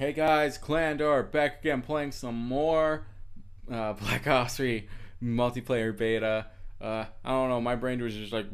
Hey guys, Clandor back again playing some more uh, Black Ops 3 multiplayer beta. Uh, I don't know, my brain was just like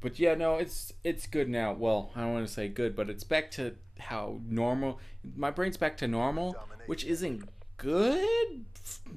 but yeah, no, it's it's good now. Well, I don't want to say good, but it's back to how normal. My brain's back to normal, which isn't good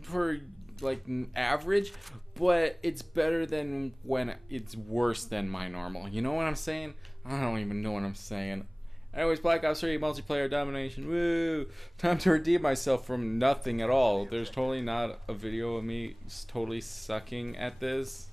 for like average, but it's better than when it's worse than my normal. You know what I'm saying? I don't even know what I'm saying. Anyways, Black Ops 3 multiplayer domination. Woo! Time to redeem myself from nothing at all. There's totally not a video of me totally sucking at this.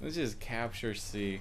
Let's just capture C.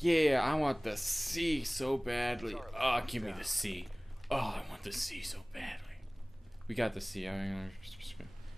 Yeah, I want the C so badly. Oh, give me the C. Oh, I want the C so badly. We got the C.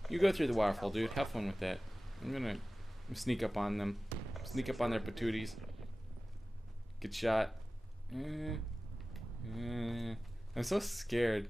You go through the waterfall, dude. Have fun with that. I'm gonna sneak up on them. Sneak up on their patooties. Get shot. Eh, eh. I'm so scared.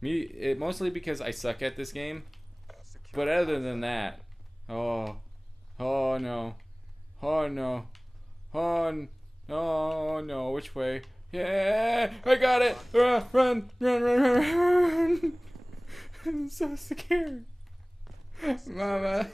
Me, it, mostly because I suck at this game. But other than that, oh, oh no, oh no, oh no, oh no, which way? Yeah, I got it. Uh, run, run, run, run, run. I'm so scared. Mama,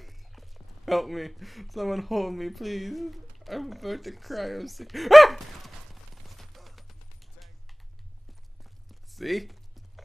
help me. Someone hold me, please. I'm about to cry. I'm sick. Ah! See?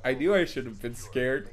I knew I should have been scared.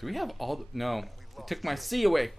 Do we have all the... No. It took my C away.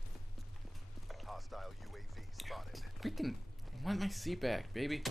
Freaking... I want my C back, baby.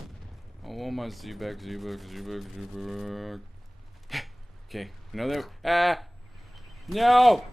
I want my C back, C back, C back, C back. okay. Another... Ah! No!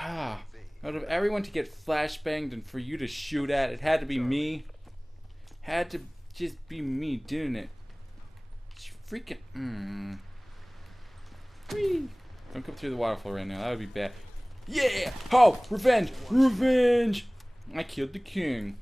Out of everyone to get flashbanged and for you to shoot at, it had to be me. Had to just be me, didn't it? It's freaking. Mm. Don't come through the waterfall right now. That would be bad. Yeah! Oh, revenge! Revenge! I killed the king.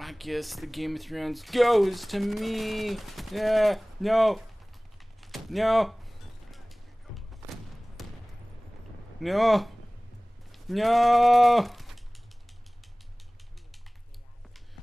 I guess the Game of Thrones goes to me. Yeah, no. No. No. No!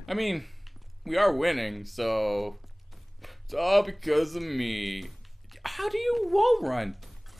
I mean, we are winning, so it's all because of me. How do you wall run?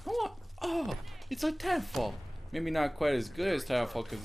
Oh, oh it's like Titanfall. Maybe not quite as good as Titanfall because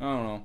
I don't know.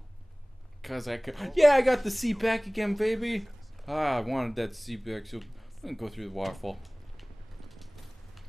Cause I could. Yeah, I got the C back again, baby. Ah, I wanted that C back, so I'm gonna go through the waterfall.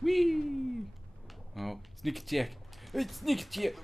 Whee! Oh, sneak attack! It's attack!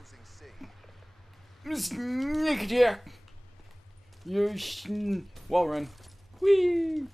Sneak attack! You sh wall run. Whee!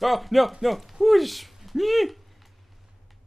Oh no no! Whoosh! Me!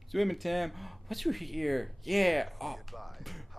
Swimming time. What's through here? Yeah. Oh.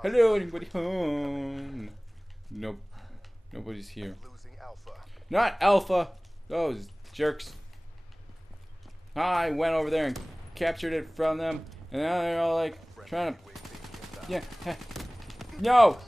Hello, anybody home? Nope. Nobody's here. Not Alpha. Those jerks. I went over there and captured it from them, and now they're all like trying to. Yeah. No.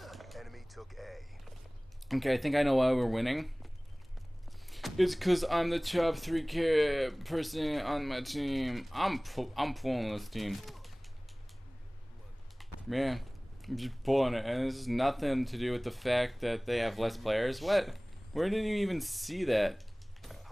Okay, I think I know why we're winning. It's because I'm the top 3k person on my team. I'm pu I'm pulling this team. Man, I'm just pulling it. And this is nothing to do with the fact that they have less players. What? Where did you even see that?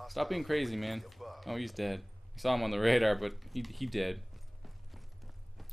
Stop being crazy, man. Oh, he's dead. I saw him on the radar, but he, he dead.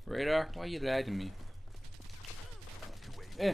Radar? Why you lied to me? Eh.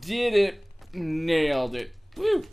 Did it. Nailed it. Woo!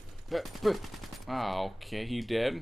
Oh, okay, he did.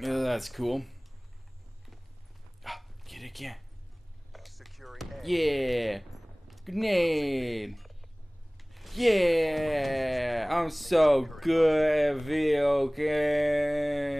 Yeah, that's cool. Ah, get it again. Yeah. Grenade. Yeah. I'm so good at video games.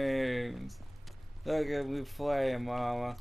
Look at me play, mama.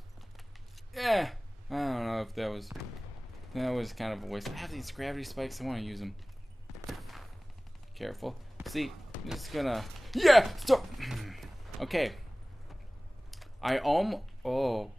Yeah. I don't know if that was that was kind of a waste. I have these gravity spikes. I want to use them. Careful. See, I'm just gonna. Yeah. Stop. okay. I om. Oh.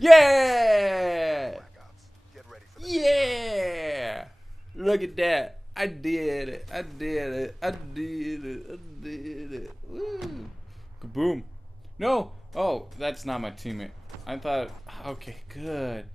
Yeah. Yeah. Look at that. I did it. I did it. I did it. I did it. Woo. Kaboom. No. Oh, that's not my teammate. I thought. Okay, good.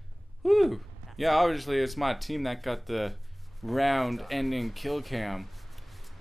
Woo. Yeah, obviously it's my team that got the round ending kill cam.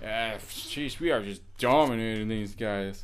Ah, jeez, we are just dominating these guys.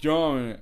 Dominant.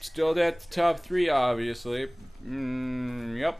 Still at the top three, obviously. Mm, yep.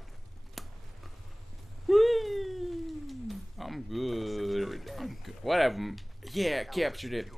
Woo! I'm good. I'm good. Whatever. Yeah, captured it.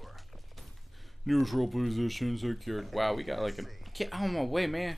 Neutral position secured. Wow, we got like a. Get out of my way, man.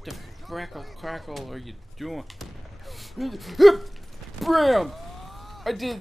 What the crackle crackle are you doing? Bram! I did.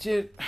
Did.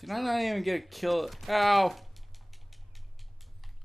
Did I not even get a kill? Ow!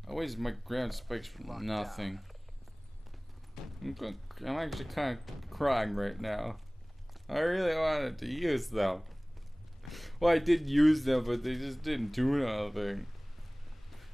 I wasted my ground spikes for nothing. I'm, going, I'm actually kind of crying right now. I really wanted to use them. Well, I did use them, but they just didn't do nothing.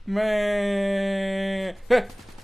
Man!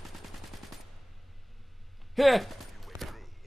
Heh!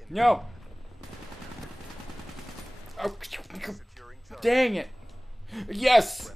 No! Oh, dang it! Yes!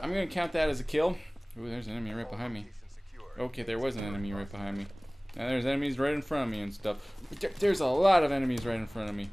I'm gonna count that as a kill. Ooh, there's an enemy right behind me. Okay, there was an enemy right behind me. Now there's enemies right in front of me and stuff. There's a lot of enemies right in front of me.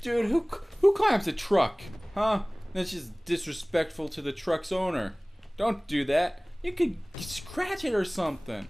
Dude, who who climbs a truck? Huh? That's just disrespectful to the truck's owner. Don't do that. You could scratch it or something.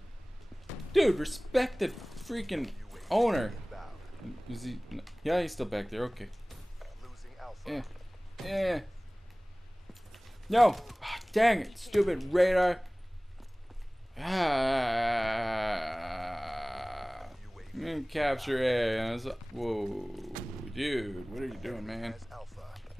Dude, respect the freaking owner. Is he? Yeah, he's still back there. Okay. Yeah. Yeah. No! Oh, dang it, stupid radar. Ah. Capture A. Whoa. Dude, what are you doing, man?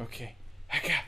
Okay. I got.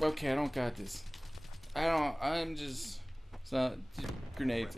Okay, I don't got this. I don't. I'm just. It's not grenades.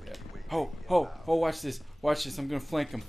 Oh, oh, oh! Watch this. Watch this. I'm gonna flank him.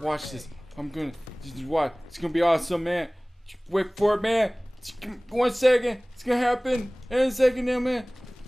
Watch this. I'm gonna just watch. It's gonna be awesome, man. Wait for it, man. One second. It's gonna happen. In a second now, man.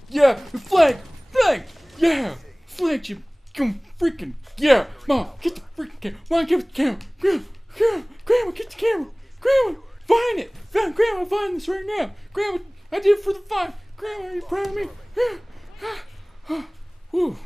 Yeah, flank, flank. Yeah, flank you. Come freaking. Yeah, mom, get the freaking camera. Mom, get the camera. Grandma, grandma, get the camera. Grandma, find it. Find, grandma, find this right now. Grandma, I did it for the fun. Grandma, are you proud of me? Ah, Whew.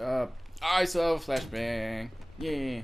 Uh, I saw flashbang. Yeah.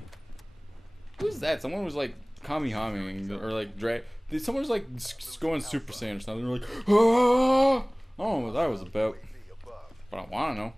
Who's that? Someone was like Kamehame or like Dre. Someone was like going Super Saiyan or something. They're like, ah! I don't know what that was about, but I want to know.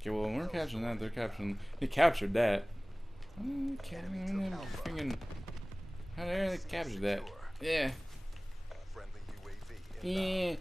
Okay, well, we're capturing that. They're capturing. They captured that. Okay, freaking. How did they capture that? Yeah. Yeah.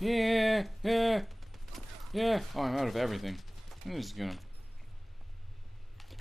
Yeah. Yeah. Yeah. Oh, I'm out of everything. I'm just gonna.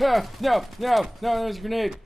Ah, no, no, no, there's a grenade.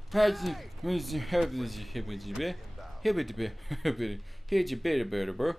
Hit you better, better, bro.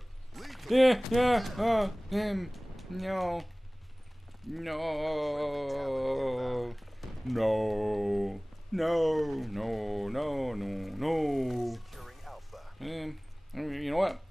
Yeah, yeah, oh, him. No. No. No. No, no, no, no, no. Um, you know what?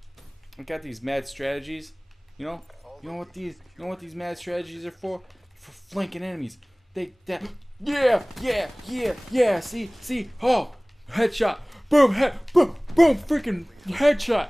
I got these mad strategies. You know? You know what these you know what these mad strategies are for? For flanking enemies. They that yeah, yeah, yeah, yeah. See, see. Oh, headshot. Boom, head, boom, boom. Freaking headshot.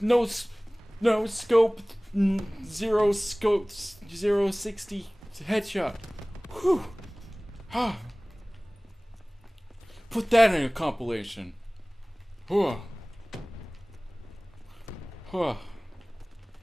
No, no scope. Zero scope. Zero sixty headshot. Whew. Ah. Put that in a compilation. Huh.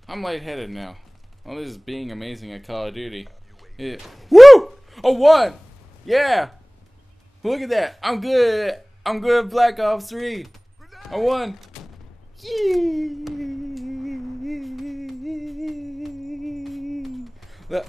I'm lightheaded now. Well, this is being amazing at Call of Duty. Yeah. Woo! A one! Yeah. Look at that. I'm good. I'm good Black Ops 3. I won.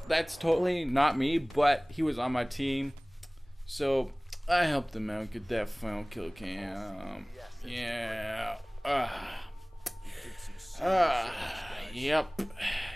That's totally not me, but he was on my team. So I helped him out get that final kill cam. Yeah. Uh, uh, yep.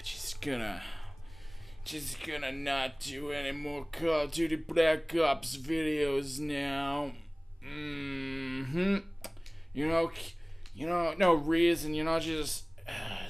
Just gonna just gonna not do any more Call of Duty Black Ops videos now. Mm-hmm. You know, you know, no reason, you know, just, uh,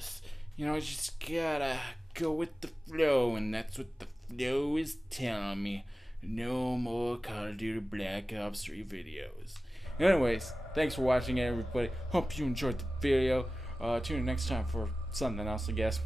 you know, just gotta go with the flow, and that's what the flow is telling me. No more Call of Duty Black Ops 3 videos. Anyways, thanks for watching, everybody. Hope you enjoyed the video. Uh, tune in next time for something else, I guess.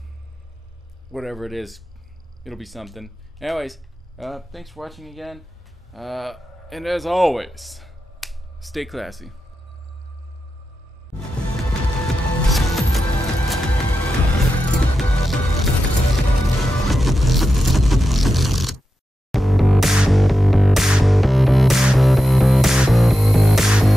Whatever it is, it'll be something. Anyways, uh, thanks for watching again. Uh, And as always, stay classy.